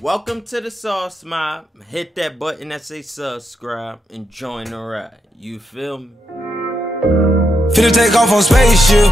Welcome to the Sauce Mob. Hit that button that say subscribe and join the ride. You feel me? Finna take off on spaceship.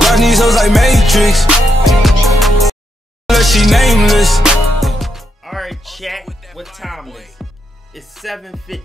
Got these hoes like Matrix. She nameless. Alright, chat. What time is it? It's 7.50.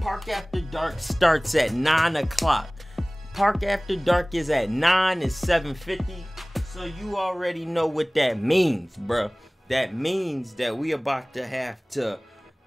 Park After Dark starts at 9 o'clock. Park After Dark is at 9 and 7.50. So you already know what that means, bruh. That means that we about to have to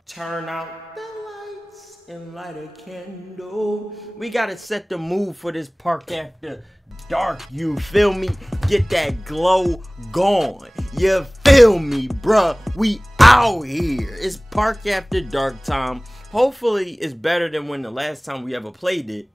turn out the lights and light a candle. We gotta set the mood for this Park After Dark, you feel me? Get that glow going. You feel me, bruh? We out here. It's Park After Dark time. Hopefully it's better than when the last time we ever played it.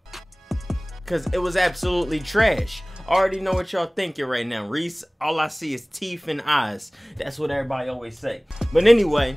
Cause it was absolutely trash. Already know what y'all thinking right now. Reese, all I see is teeth and eyes. That's what everybody always say. But anyway,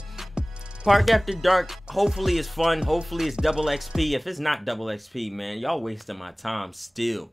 Park After Dark, hopefully it's fun. Hopefully it's double XP. If it's not double XP, man, y'all wasting my time still.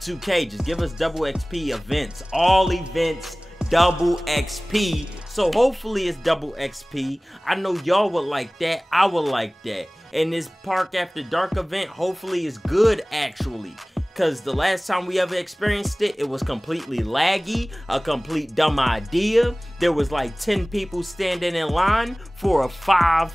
2K, just give us double XP events. All events, double XP. So hopefully it's double XP. I know y'all would like that. I would like that. And this Park After Dark event, hopefully is good actually. Because the last time we ever experienced it, it was completely laggy, a complete dumb idea. There was like 10 people standing in line for a five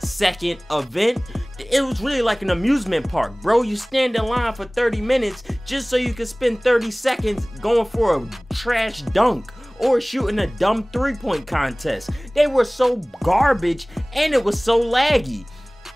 second event. It was really like an amusement park, bro. You stand in line for 30 minutes just so you can spend 30 seconds going for a trash dunk or shooting a dumb three-point contest. They were so garbage and it was so laggy.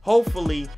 Hopefully,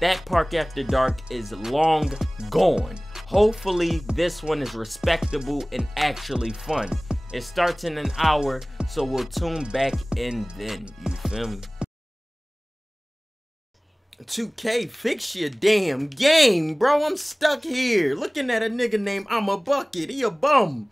that Park After Dark is long gone. Hopefully, this one is respectable and actually fun. It starts in an hour, so we'll tune back in then. You feel me? 2K, fix your damn game, bro. I'm stuck here looking at a nigga named I'm a bucket. He a bum.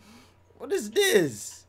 What is this?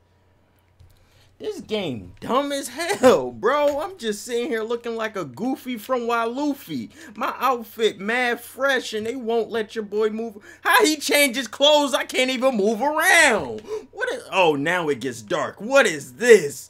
This game dumb as hell, bro. I'm just sitting here looking like a goofy from Walufi. My outfit mad fresh and they won't let your boy move. How he changes clothes? I can't even move around. What is Oh, now it gets dark. What is this?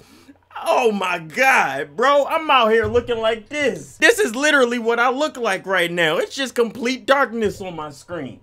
Oh my god, bro. I'm out here looking like this. This is literally what I look like right now. It's just complete darkness on my screen.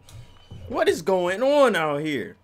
What is going on out here?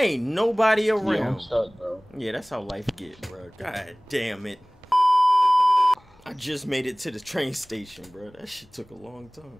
Ain't nobody around. Yeah, stuck, bro. Yeah, that's how life get, bro. God damn it. I just made it to the train station, bro. That shit took a long time.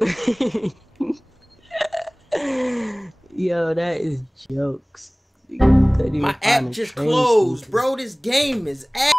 Yo, that is jokes. My app just closed, station. bro. This game is ass.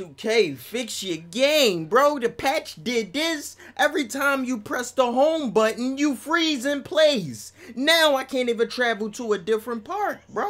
2K, fix your game, bro. The patch did this. Every time you press the home button, you freeze in place. Now I can't even travel to a different park, bro.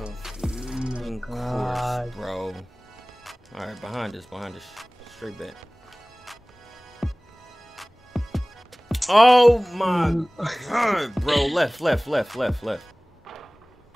Oh, course, bro. All right, behind us, behind us. Straight back. Oh my mm. god, bro. Left, left, left, left, left.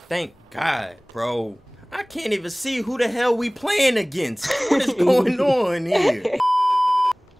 Thank God, bro. I can't even see who the hell we playing against. What is going on here?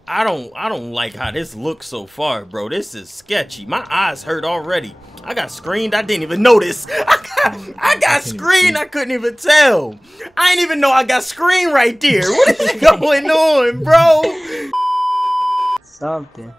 I don't I don't like how this looks so far, bro. This is sketchy. My eyes hurt already. I got screened. I didn't even notice. I got I got screened. I couldn't even tell. I didn't even know I got screened right there. What is going on, bro? Something.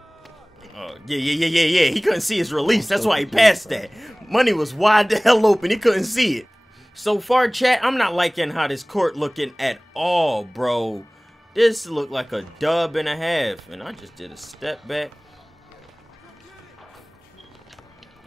Oh, yeah, yeah, yeah, yeah, yeah. He couldn't see his release. That's why he passed that. Money was wide the hell open. He couldn't see it. So far, chat, I'm not liking how this court looking at all, bro. This looked like a dub and a half. And I just did a step back.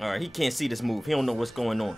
Alright, he can't see this move. He don't know what's going on.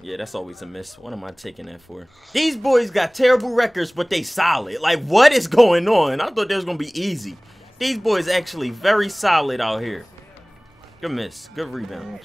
Yeah, that's always a miss. What am I taking that for? These boys got terrible records, but they solid. Like, what is going on? I thought they was going to be easy. These boys actually very solid out here. Good miss. Good rebound.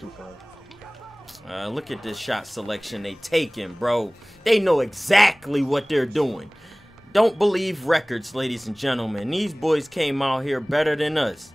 Uh, look at this shot selection they taking, bro. They know exactly what they're doing. Don't believe records, ladies and gentlemen. These boys came out here better than us.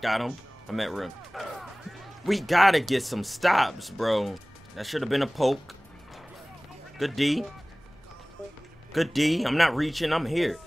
Got him. I'm at rim. We gotta get some stops, bro. That should have been a poke. Good D. Good D. I'm not reaching. I'm here.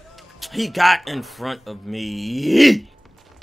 He got in front of me.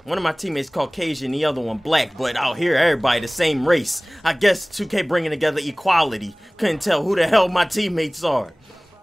One of my teammates Caucasian, the other one black, but out here everybody the same race. I guess 2K bringing together equality. Couldn't tell who the hell my teammates are.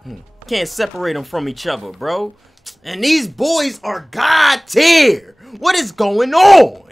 Hmm. Can't separate them from each other, bro. And these boys are god tier. What is going on?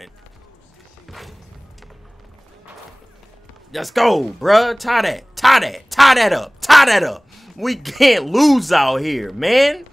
Let's go, bruh. Tie that. Tie that. Tie that up. Tie that up. We can't lose out here, man.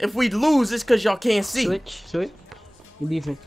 If we lose, it's because y'all can't see. Switch, switch. Good defense.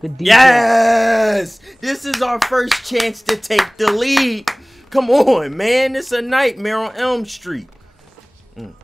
Good defense. Yes! This is our first chance to take the lead. Come on, man. It's a nightmare on Elm Street. Mm.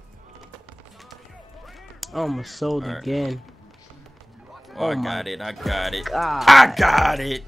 Almost sold right. again. Oh, oh I got it. I got it. God. I got it.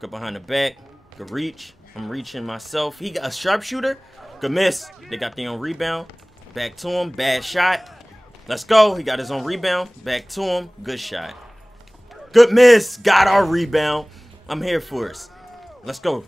Go behind the back. Good reach. I'm reaching myself. He got a sharpshooter. Good miss. They got their own rebound. Back to him. Bad shot. Let's go. He got his own rebound. Back to him. Good shot. Good miss. Got our rebound. I'm here for us. Let's go.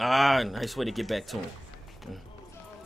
Ah, nice way to get back to him.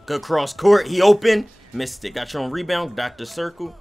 Good cross court. He open. Missed it. Got your own rebound. Dr. Circle.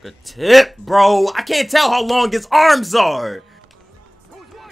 Good tip, bro. I can't tell how long his arms are.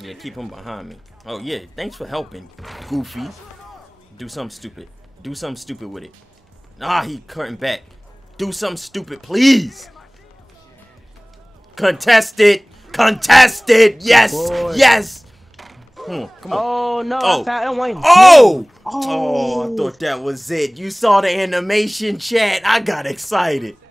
Yeah, keep him behind me. Oh, yeah. Thanks for helping, Goofy. Do something stupid. Do something stupid with it. Ah, he cutting back. Do something stupid, please. Contested. Contested. Yes. Boy. Yes. Hmm, come on. Oh, no. Oh. I found Wayne. Oh! Oh. Oh, I thought that was it. You saw the animation chat. I got excited.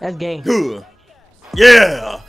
That's game. Huh. Yeah!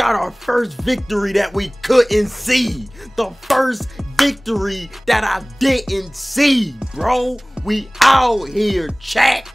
Got our first victory that we couldn't see. The first victory that I didn't see, bro. We out here, chat.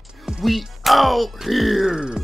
We out here.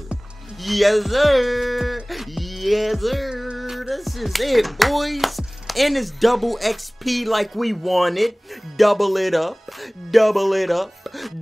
Yes, sir. Yes, sir. This is it, boys. And it's double XP like we wanted. Double it up. Double it up.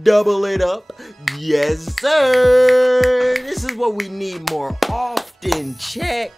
Double it up. Yes, sir. This is what we need more often. Check.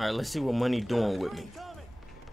All right, let's see what money doing with me.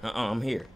Uh-uh, I'm here.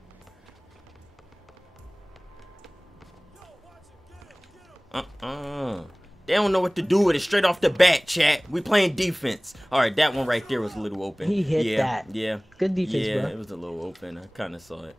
Uh-uh. They don't know what to do with it straight off the bat, chat. We playing defense. All right, that one right there was a little open. He hit yeah, that. Yeah. Good defense, yeah, bro. it was a little open. I kind of saw it.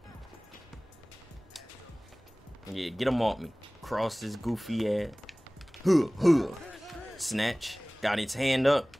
Yeah, get him off me. Cross his goofy ass. Huh, huh. Snatch. Got his hand up.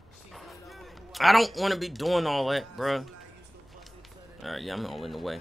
I don't want to be doing all that, bruh. All right, yeah, I'm all in the way.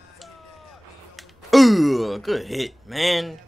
Ooh, good hit, man.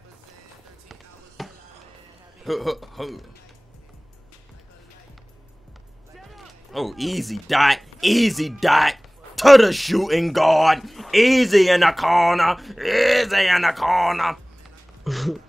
Oh, easy dot, easy dot to the shooting guard. Easy in the corner, easy in the corner.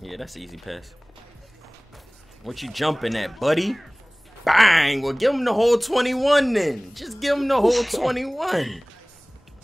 yeah, that's easy pass. What you jumping at, buddy? Bang! Well, give him the whole 21 then. Just give him the whole 21.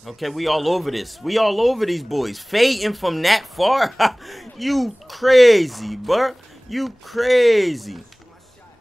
Okay, we all over this. We all over these boys. Fading from that far? you crazy, bruh. You crazy.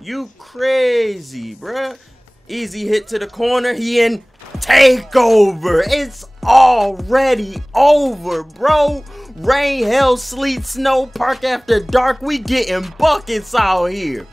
You crazy, bruh. Easy hit to the corner. He in takeover. It's already over, bro. Rain, hell, sleet, snow, park after dark. We getting buckets out here.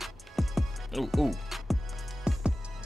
Ooh, ooh.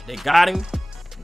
They got him.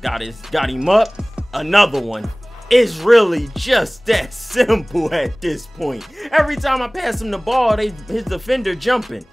Got his got him up. Another one. It's really just that simple at this point. Every time I pass him the ball, they his defender jumping.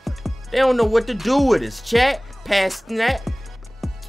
They don't know what to do with his chat. Pass snap.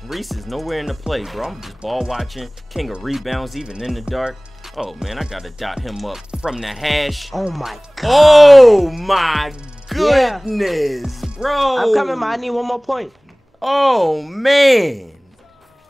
Reese is nowhere in the play, bro. I'm just ball watching. King of rebounds, even in the dark. Oh man, I gotta dot him up from the hash. Oh my god. Oh my goodness, yeah. bro. I'm coming, man. I need one more point. Oh man.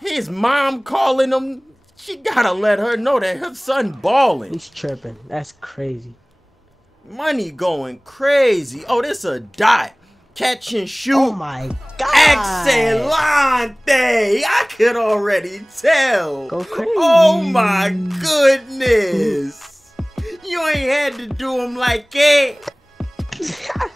His mom calling him. She gotta let her know that her son balling. He's tripping. That's crazy. Money going crazy. Oh, this a dot. Catch and shoot. Oh my god. Excellente. I could already tell. Go crazy. Oh my goodness. you ain't had to do him like that.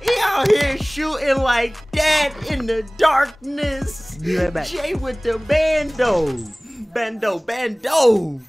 He out here shooting like that in the darkness. Be right back. Jay with the bando. Bando, bando.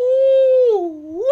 Ooh,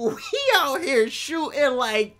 woo. He out here shooting like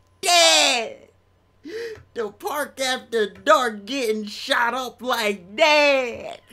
The park after dark getting shot up like that.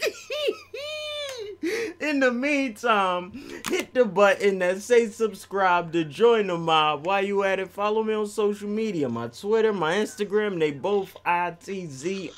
In the meantime, hit the button that say subscribe to join the mob. While you at it, follow me on social media. My Twitter, my Instagram, they both I-T-Z-R-E-A-S-E.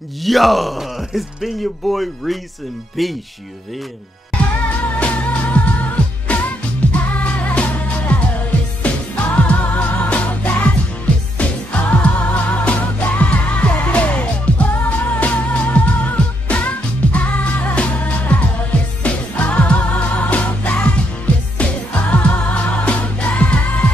Yeah, it's been your boy Reese and Peace, you feel me?